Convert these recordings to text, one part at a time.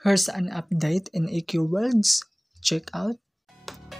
Here's an update in AQ Worlds. Check out.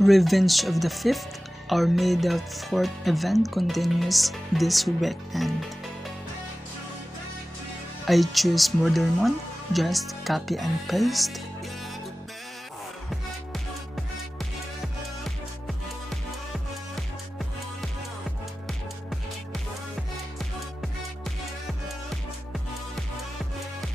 Revenge of the Fifth, our May the 4th event continues this weekend. I choose Murdermoon, just copy and paste.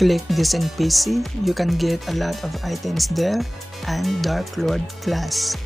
Click this in PC, you can get a lot of items there and Dark Lord class.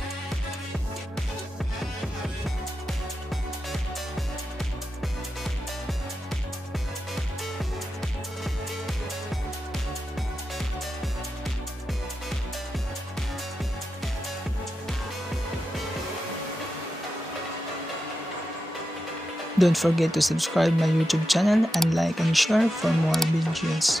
Don't forget to subscribe my YouTube channel and like and share for more videos.